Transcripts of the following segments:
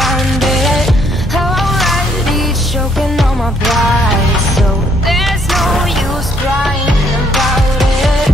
around it. Already choking on my pride, so there's no use crying about it.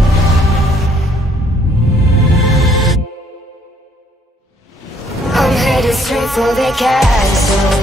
I'm headed straight for the castle.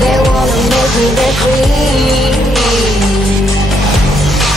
They wanna make me their queen.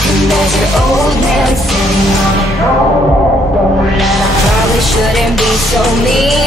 And there's your old man sitting on a throne. I probably shouldn't be so mean.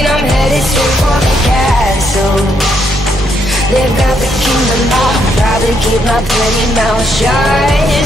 They've got the kingdom, I'll probably keep my bloody mouth shut.